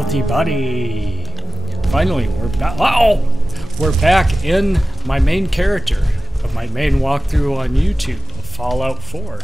commonwealthy buddy. Finally, we're back. Wow! We're back in my main character of my main walkthrough on YouTube of Fallout 4.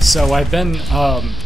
So I've been um,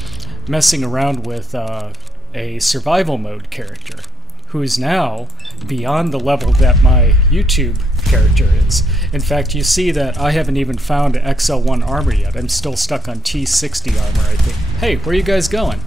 messing around with uh, a survival mode character who is now beyond the level that my YouTube character is. In fact, you see that I haven't even found X-01 armor yet. I'm still stuck on T60 armor, I think. Hey, where are you guys going?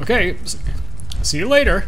Okay, see you later.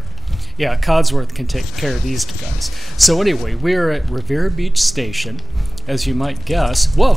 Yeah, Codsworth can take care of these guys. So anyway, we're at Revere Beach Station, as you might guess. Whoa,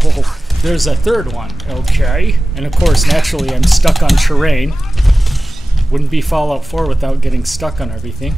there's a third one. Okay, and of course, naturally, I'm stuck on terrain. Wouldn't be Fallout 4 without getting stuck on everything.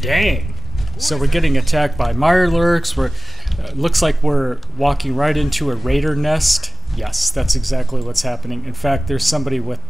Dang. So we're getting attacked by Mirelurks. We're uh, looks like we're walking right into a raider nest. Yes, that's exactly what's happening. In fact, there's somebody with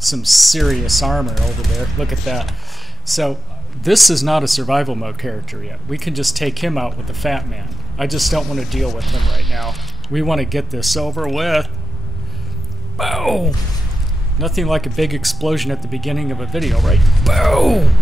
some serious armor over there. Look at that. So this is not a survival mode character yet. We can just take him out with the fat man. I just don't want to deal with him right now. We want to get this over with. Boom! Nothing like a big explosion at the beginning of a video, right? Boom!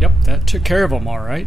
Yep, that took care of him all right.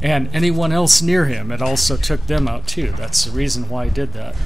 And anyone else near him, it also took them out too. That's the reason why I did that.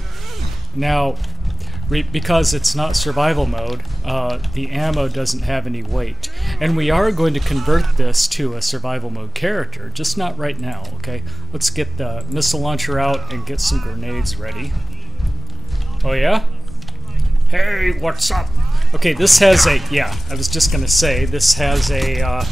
Now, because it's not survival mode, uh, the ammo doesn't have any weight. And we are going to convert this to a survival mode character, just not right now, okay? Let's get the missile launcher out and get some grenades ready. Oh yeah? Hey, what's up? Okay, this has a, yeah, I was just gonna say, this has a uh,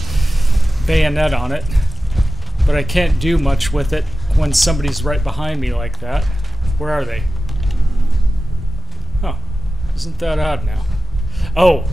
bayonet on it, but I can't do much with it when somebody's right behind me like that. Where are they? Isn't that odd now? Oh!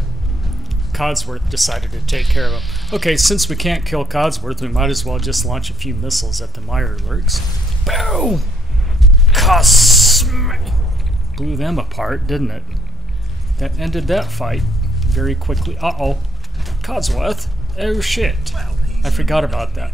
Codsworth decided to take care of him. Okay, since we can't kill Codsworth, we might as well just launch a few missiles at the Mirelurks. Boom! Cosm Blew them apart, didn't it? That ended that fight very quickly. Uh-oh. Codsworth? Oh shit. I forgot about that.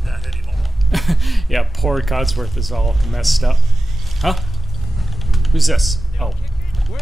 yeah, poor Codsworth is all messed up. Huh? Who's this? Oh,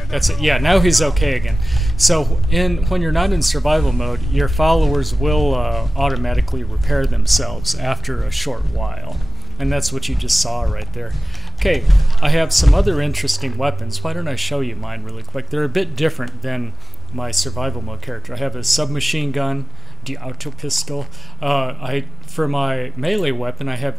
that's it. Yeah, now he's okay again. So in when you're not in survival mode, your followers will uh, automatically repair themselves after a short while. And that's what you just saw right there. Okay, I have some other interesting weapons. Why don't I show you mine really quick? They're a bit different than my survival mode character. I have a submachine gun, the auto pistol. Uh, I for my melee weapon, I have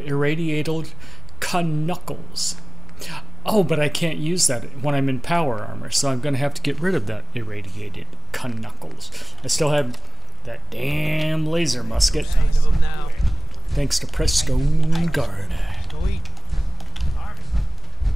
irradiated knuckles. Oh, but I can't use that when I'm in power armor, so I'm going to have to get rid of that irradiated knuckles. I still have that damn laser musket. Thanks to Preston Garvey.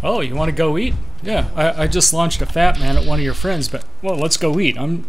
Oh, you want to go eat? Yeah, I, I just launched a fat man at one of your friends, but, well, let's go eat. I'm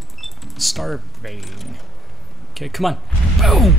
starving. Okay, come on. Boom!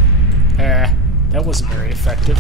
Ah, that wasn't very effective.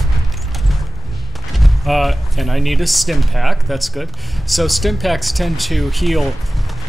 Uh, and I need a stim pack, that's good. So stim packs tend to heal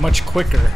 much quicker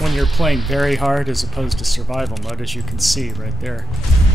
when you're playing very hard as opposed to survival mode, as you can see right there.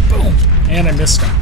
Boom! And I missed him.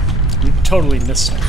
You totally missed him.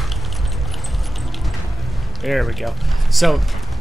There we go. So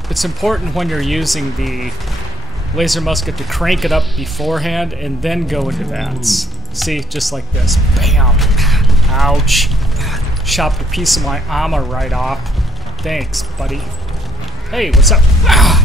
it's important when you're using the laser musket to crank it up beforehand and then go into VATS. See, just like this. Bam! Ouch! Chopped a piece of my armor right off. Thanks, buddy. Hey, what's up? Ah!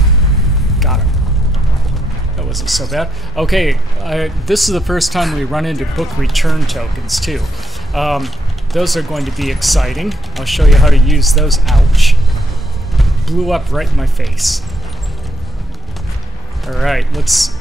Got him. That wasn't so bad. Okay, uh, this is the first time we run into book return tokens, too. Um, those are going to be exciting. I'll show you how to use those. Ouch. Blew up right in my face. Alright, let's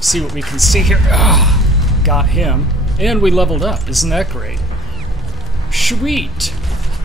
see what we can see here. Ah, got him. And we leveled up. Isn't that great? Sweet!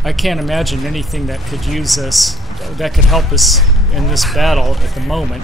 I can't imagine anything that could use us, that could help us in this battle at the moment.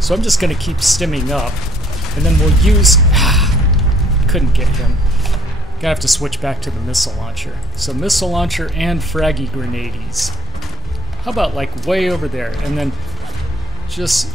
So I'm just going to keep stimming up. And then we'll use... Ah, couldn't get him. Gonna have to switch back to the missile launcher. So missile launcher and fraggy grenades. How about like way over there? And then just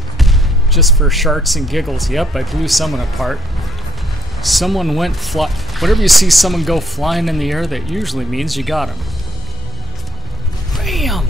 just for sharks and giggles, yep, I blew someone apart. Someone went fly. Whenever you see someone go flying in the air, that usually means you got him. Bam!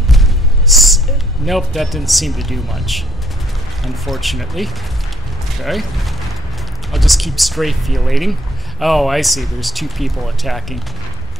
S nope, that didn't seem to do much. Unfortunately. Okay. I'll just keep strafulating. Oh, I see. There's two people attacking.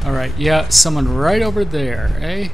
All right, yeah, someone right over there, eh?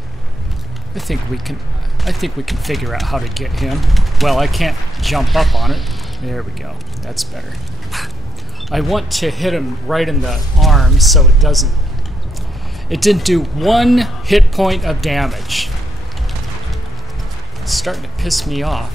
I think we can. I think we can figure out how to get him. Well, I can't jump up on it. There we go. That's better. I want to hit him right in the arm so it doesn't. It didn't do one hit point of damage. It's starting to piss me off.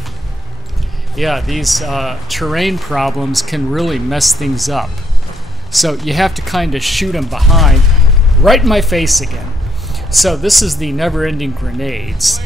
Yeah, these uh, terrain problems can really mess things up. So you have to kind of shoot him behind, right in my face again. So this is the never-ending grenades.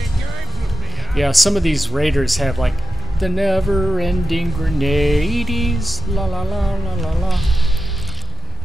Yeah, some of these raiders have like the never-ending grenades, la la la la la la.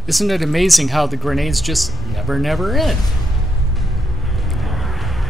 Isn't it amazing how the grenades just never, never end?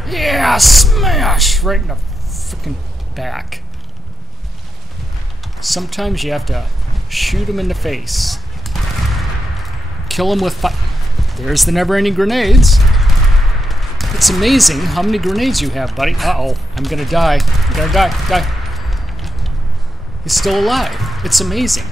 Yeah, smash right in the freaking back. Sometimes you have to shoot them in the face. Kill them with fire. There's the never-ending grenades. It's amazing how many grenades you have, buddy. Uh-oh, I'm gonna die. I'm gonna die, die. He's still alive. It's amazing.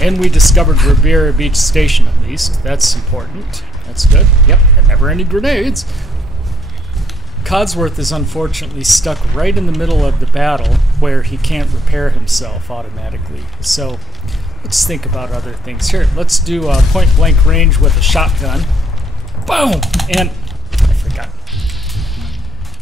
And we discovered Revere Beach Station, at least. That's important. That's good. Yep, and never any grenades. Codsworth is unfortunately stuck right in the middle of the battle where he can't repair himself automatically. So let's think about other things. Here, let's do a point blank range with a shotgun. Boom! And I forgot.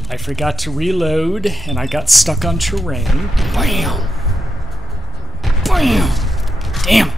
I forgot to reload and I got stuck on terrain. Bam! Damn!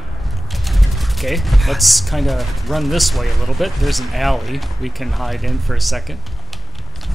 Okay, let's kind of run this way a little bit. There's an alley we can hide in for a second.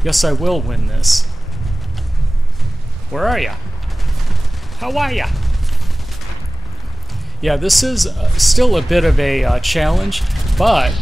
Yes, I will win this. Where are ya? How are ya? Yeah, this is uh, still a bit of a uh, challenge, but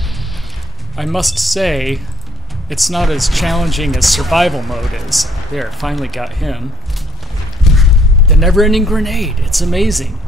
I must say it's not as challenging as survival mode is. There, finally got him. The never-ending grenade. It's amazing.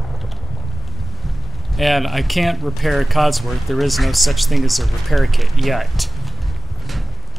And I can't repair Codsworth. There is no such thing as a repair kit yet.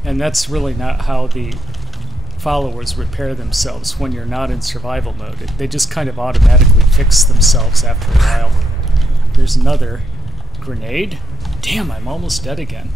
And that's really not how the followers repair themselves when you're not in survival mode. They just kind of automatically fix themselves after a while. There's another grenade. Damn, I'm almost dead again.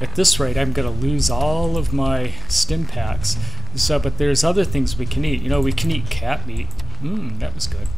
At this rate, I'm going to lose all of my stim packs. So, but there's other things we can eat. You know, we can eat cat meat. Mmm, that was good.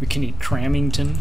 We can eat Crammington.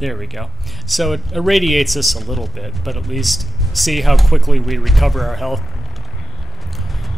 There we go. So it irradiates us a little bit, but at least see how quickly we recover our health.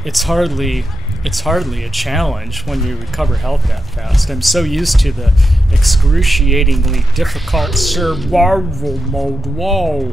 It's hardly it's hardly a challenge when you recover health that fast. I'm so used to the excruciatingly difficult survival mode. Whoa!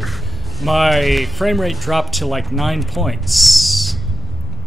My frame rate dropped to like 9 points.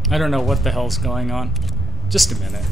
I don't know what the hell's going on. Just a minute.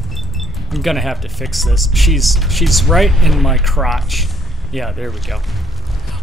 I'm gonna have to fix this. She's she's right in my crotch. Yeah, there we go.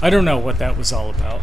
I don't know what that was all about.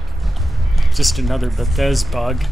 Just another Bethesda bug.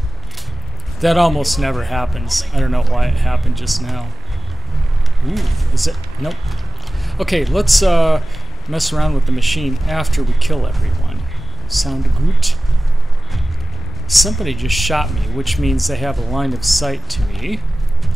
That almost never happens. I don't know why it happened just now. Ooh, is it? Nope. Okay, let's uh, mess around with the machine after we kill everyone. Sound good? Somebody just shot me, which means they have a line of sight to me.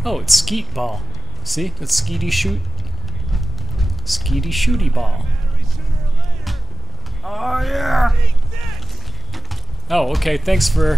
Oh, it's Skeet Ball. See? It's Skeety Shoot. Skeety Shooty Ball. Oh yeah. Oh, okay. Thanks for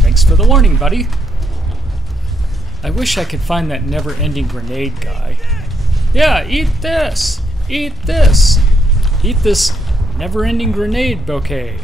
thanks for the warning, buddy. I wish I could find that never-ending grenade guy. Yeah, eat this. Eat this. Eat this never-ending grenade bouquet.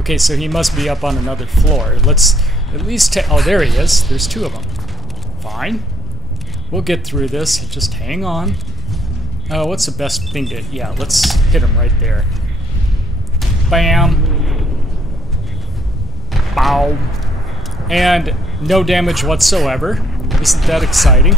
Okay, so he must be up on another floor. Let's at least. Oh, there he is. There's two of them. Fine. We'll get through this. Just hang on. Oh, what's the best thing to... Yeah, let's hit him right there. Bam. Bow. And no damage whatsoever. Isn't that exciting?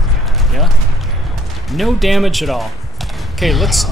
Yeah. No damage at all. Okay, let's...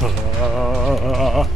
Uh,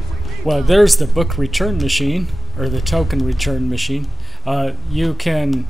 well, there's the book return machine, or the token return machine. Uh, you can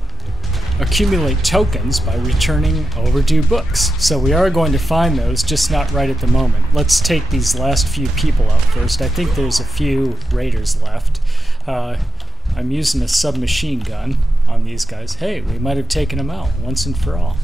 accumulate tokens by returning overdue books. So we are going to find those, just not right at the moment. Let's take these last few people out first. I think there's a few raiders left. Uh, I'm using a submachine gun on these guys. Hey, we might have taken them out once and for all.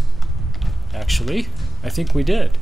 Actually, I think we did.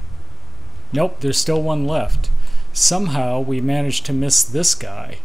Nope, there's still one left. Somehow we managed to miss this guy.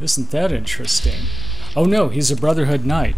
Isn't that interesting? Oh no, he's a Brotherhood Knight.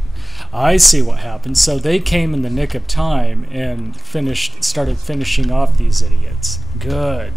I see what happened. So they came in the nick of time and finished, started finishing off these idiots. Good.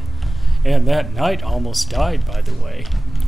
And that knight almost died, by the way.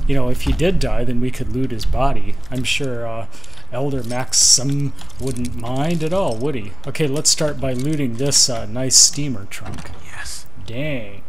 You know, if he did die, then we could loot his body. I'm sure uh, Elder Maxson wouldn't mind at all, would he? Okay, let's start by looting this uh, nice steamer trunk. Yes. Dang.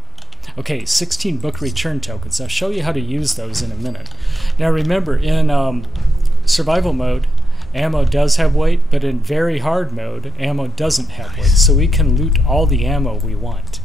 Okay, 16 book return tokens. I'll show you how to use those in a minute. Now remember, in um, survival mode, ammo does have weight, but in very hard mode, ammo doesn't have weight. So we can loot all the ammo we want.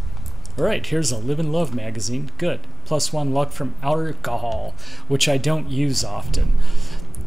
Alright, here's a Live and Love magazine. Good. Plus one luck from alcohol, which I don't use often.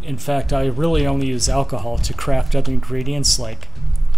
In fact, I really only use alcohol to craft other ingredients like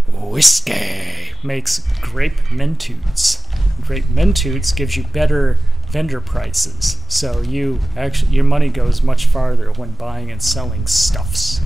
whiskey. Makes grape Mentats. Grape Mentats gives you better vendor prices. So you actually your money goes much farther when buying and selling stuffs.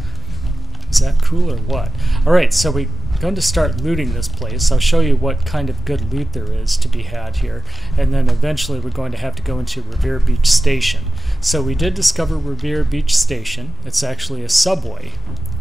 Is that cool or what? Alright, so we're going to start looting this place. I'll show you what kind of good loot there is to be had here. And then eventually we're going to have to go into Revere Beach Station. So we did discover Revere Beach Station. It's actually a subway.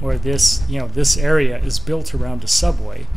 Or this, you know, this area is built around a subway.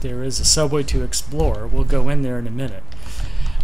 There is a subway to explore. We'll go in there in a minute.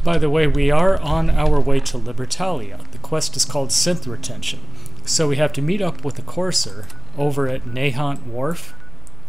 By the way, we are on our way to Libertalia. The quest is called Synth Retention. So we have to meet up with the Courser over at Nahant Wharf,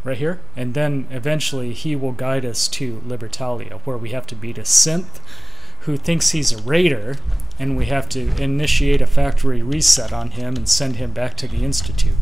right here, and then eventually he will guide us to Libertalia, where we have to beat a synth who thinks he's a raider, and we have to initiate a factory reset on him and send him back to the Institute.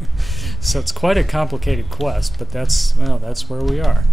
so it's quite a complicated quest, but that's well, that's where we are.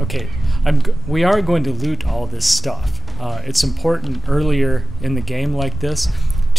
Okay, I'm we are going to loot all this stuff. Uh, it's important earlier in the game like this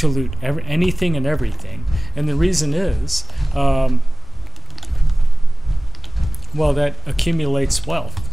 to loot every, anything and everything. And the reason is, um, well, that accumulates wealth.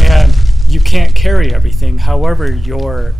And you can't carry everything, however, your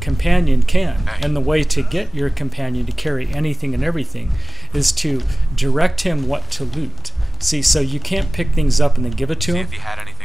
companion can. And the way to get your companion to carry anything and everything is to direct him what to loot. See, so you can't pick things up and then give it to him.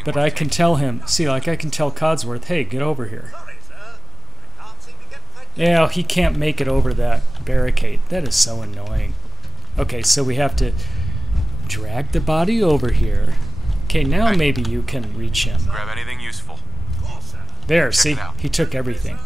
But I can tell him, see, like I can tell Codsworth, hey, get over here. Yeah, he can't make it over that barricade. That is so annoying. Okay, so we have to drag the body over here. Okay, now maybe you can reach him. Grab anything useful. There, Check see? He took everything.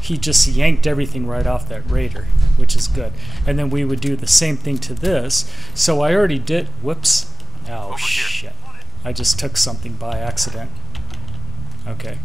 He just yanked everything right off that raider, which is good. And then we would do the same thing to this. So I already did... Whoops. Oh, shit. I just took something by accident. Okay.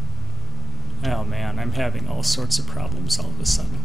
Oh man, I'm having all sorts of problems all of a sudden.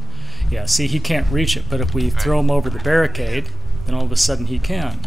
Yeah, see, he can't reach it, but if we throw him over the barricade, then all of a sudden he can.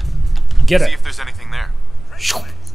Get see it. See if there's anything there.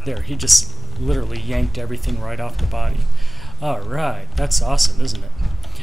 There, he just literally yanked everything right off the body. Alright, that's awesome, isn't it?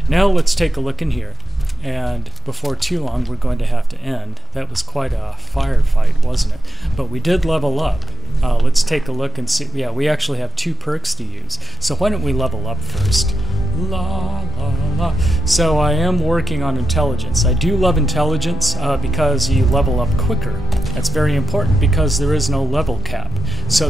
Now let's take a look in here. And before too long, we're going to have to end. That was quite a firefight, wasn't it? But we did level up. Uh, let's take a look and see. Yeah, we actually have two perks to use. So why don't we level up first? La la la. So I am working on intelligence. I do love intelligence uh, because you level up quicker. That's very important because there is no level cap. So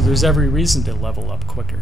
there's every reason to level up quicker.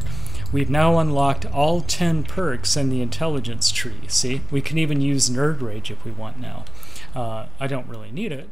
We've now unlocked all 10 perks in the intelligence tree. See, we can even use Nerd Rage if we want now. Uh, I don't really need it.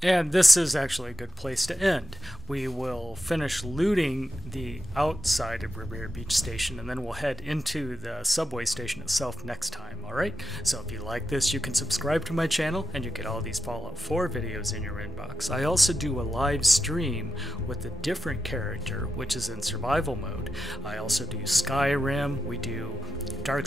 And this is actually a good place to end. We will finish looting the outside of Revere Beach Station and then we'll head into the subway station itself next time, alright? So if you like this, you can subscribe to my channel and you get all these Fallout 4 videos in your inbox. I also do a live stream with a different character, which is in survival mode. I also do Skyrim, we do Dark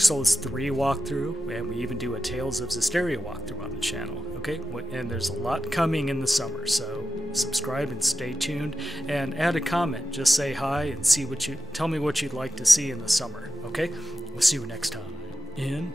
Souls 3 walkthrough, and we even do a Tales of Zestiria walkthrough on the channel. Okay, and there's a lot coming in the summer, so subscribe and stay tuned, and add a comment. Just say hi and see what you tell me what you'd like to see in the summer. Okay, we'll see you next time in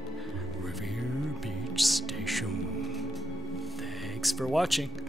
Revere Beach Station. Thanks for watching.